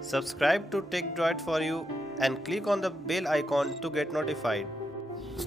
Subscribe to TechDroid4U and click on the bell icon to get notified.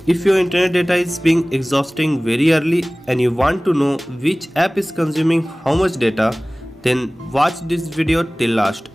If your internet data is being exhausting very early and you want to know which app is consuming how much data, then watch this video till last.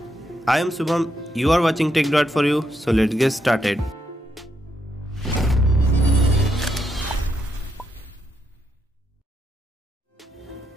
I am Subham, you are watching TechDroid4U, so let's get started.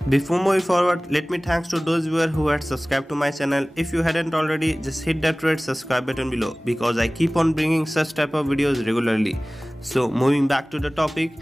Before moving forward, let me thanks to those viewers who had subscribed to my channel. If you hadn't already, just hit that red subscribe button below because I keep on bringing such type of videos regularly. So moving back to the topic,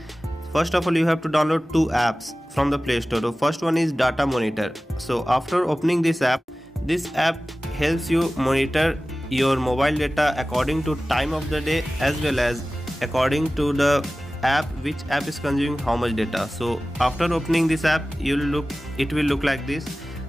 first of all you have to download two apps from the Play Store. The first one is Data Monitor. So after opening this app, this app helps you monitor your mobile data according to time of the day as well as according to the app which app is consuming how much data? So after opening this app you'll look it will look like this.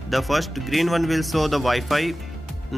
The first green one will show the wi-fi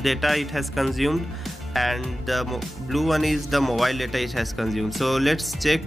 data it has consumed and the blue one is the mobile data it has consumed. So let's check.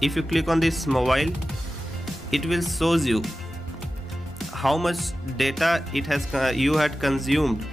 If you click on this mobile it will shows you how much data it has uh, you had consumed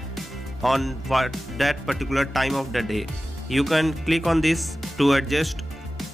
on what that particular time of the day. You can click on this to adjust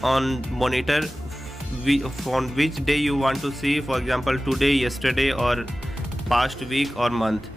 on monitor we, on which day you want to see for example today yesterday or past week or month.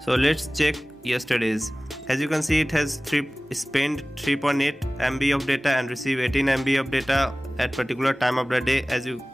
So let's check yesterday's. As you can see it has three, spent 3.8 MB of data and receive 18 MB of data at particular time of the day. As you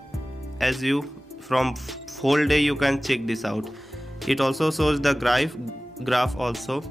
as you from whole day you can check this out. It also shows the graph graph also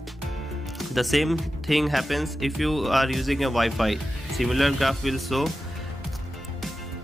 the same thing happens if you are using a Wi-Fi. Similar graph will show.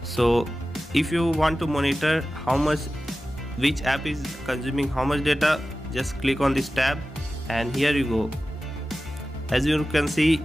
So if you want to monitor how much which app is consuming how much data just click on this tab and here you go. As you can see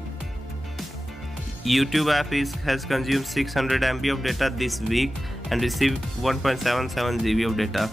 YouTube app is has consumed 600 MB of data this week and received 1.77 GB of data.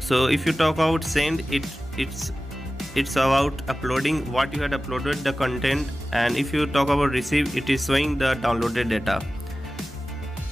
So if you talk about send it it's it's about uploading what you had uploaded the content and if you talk about receive it is showing the downloaded data.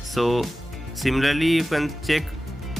So similarly you can check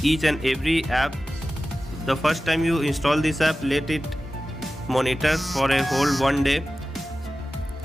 each and every app. The first time you install this app let it monitor for a whole one day.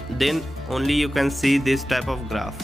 Then only you can see this type of graph.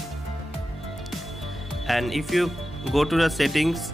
And if you go to the settings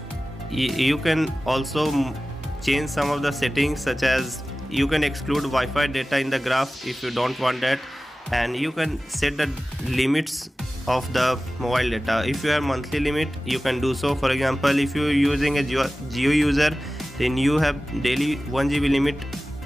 you can also change some of the settings such as you can exclude Wi-Fi data in the graph if you don't want that. And you can set the limits of the mobile data. If you have monthly limit you can do so. For example if you are using a geo, Jio user then you have daily 1 GB limit.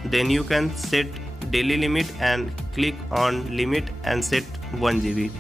Then you can set daily limit and click on limit and set 1 GB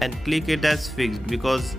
and click it as fixed because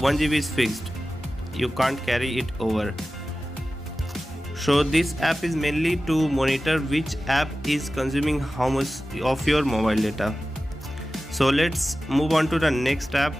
1 GB is fixed. You can't carry it over so this app is mainly to monitor which app is consuming how much of your mobile data. So let's move on to the next app.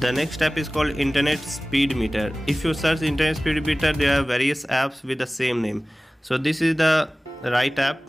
The next app is called internet speed meter. If you search internet speed meter there are various apps with the same name. So this is the right app.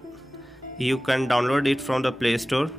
You can download it from the play store.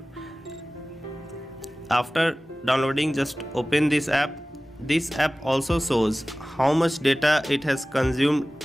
After downloading just open this app. This app also shows how much data it has consumed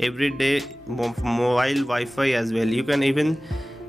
everyday mobile Wi-Fi as well. You can even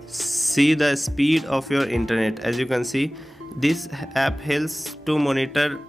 see the speed of your internet. As you can see this app helps to monitor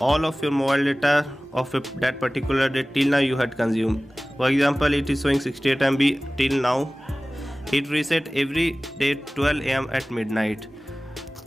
all of your mobile data of that particular day till now you had consumed. For example it is showing 68 MB till now. It reset every day 12 am at midnight.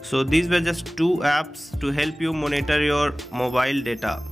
So these were just two apps to help you monitor your mobile data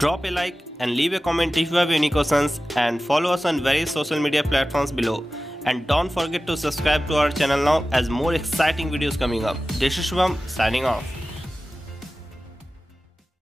Drop a like and leave a comment if you have any questions and follow us on various social media platforms below. And don't forget to subscribe to our channel now as more exciting videos coming up. This is Shubham signing off.